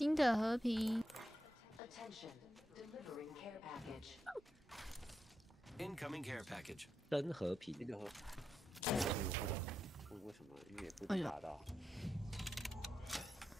新的和平。Care package. Incoming care package. 真和平新的和，为为什么？因为也不哎呦能达到。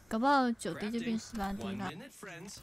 搞不好九滴就变十八 D One 了。minute, friends.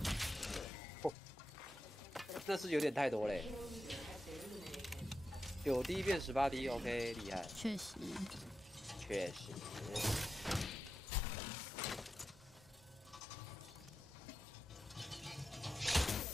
那是有点太多嘞。九滴变十八滴，OK，厉害，确实，确实。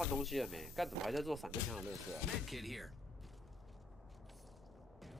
换东西了没？干怎么还在做闪电枪的乐事、啊？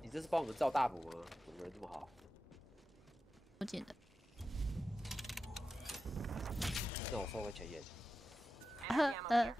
你这是帮我们造大补吗？怎么人这么好？我捡的。那我放回前沿。呵呃。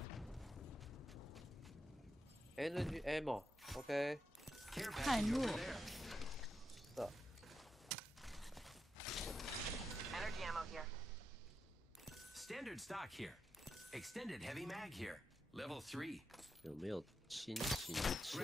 Energy ammo，OK。太弱。gmo here. Standard stock here. Extended heavy mag here. Level 3. 有没有轻型的枪.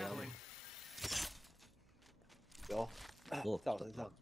有，哦在我身上。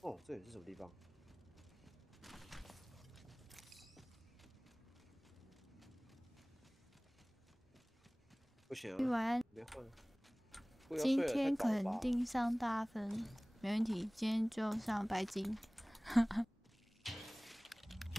哦，这里是什么地方？不行换。今天肯定上大分，没问题。今天就上白金。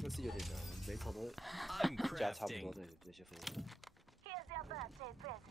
这是有点难，我们每场都加差不多.那那些分数。Here's your birthday present.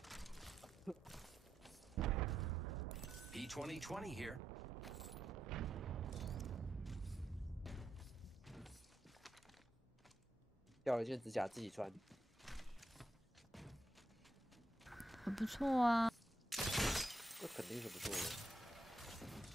P2020 here. 掉了一件指甲自己穿，很不错啊。那肯定是不错的。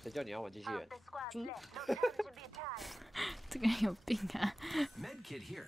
谁叫你要玩机器 Of 人？the squad left, no 这个人有病啊！Med kit here.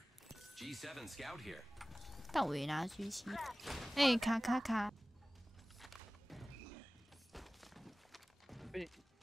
G7 scout here. 但我也拿狙击。哎、卡卡卡！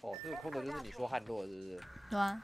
哦，这个空的就是你说汉洛是不是？对啊，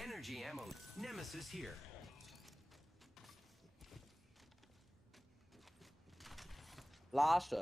Energy ammo. Nemesis here. 拉神，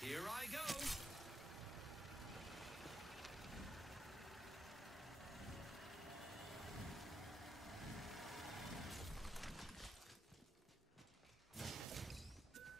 Here I go.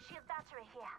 ，Shield battery here.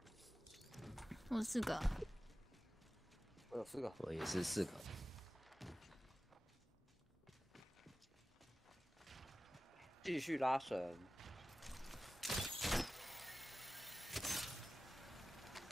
我四个。 我有四个。我也是四个。继续拉绳。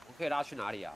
我可以拉去哪里啊？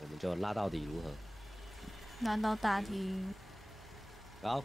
我们就拉到底如何？拉到大厅，然后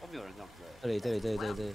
都没有人这样子这里这里这里这里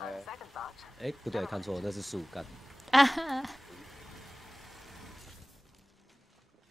哎，不对，看错，那是树干。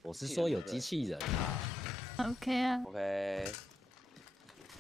我是说有机器人啊。OK 啊，OK，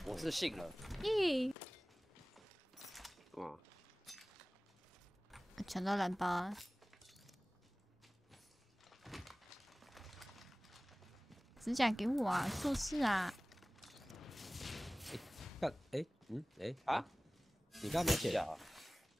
我是信了。咦，哇，抢到蓝包啊！指甲给我啊，做事啊！看，哎，嗯，哎啊，你刚刚没捡，啊？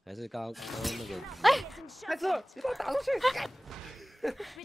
还是刚刚刚刚那个？开车，你把我打出去！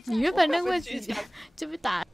你原本那个位置就被打，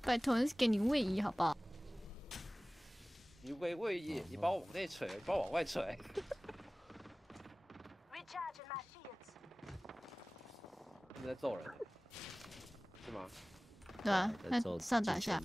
拜托，那是给你位移好不好？你位位移，你把我往内锤，你把我往外锤。他们在揍人，是吗？对啊，那在上打下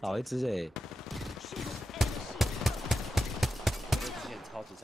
老一只哎、超级。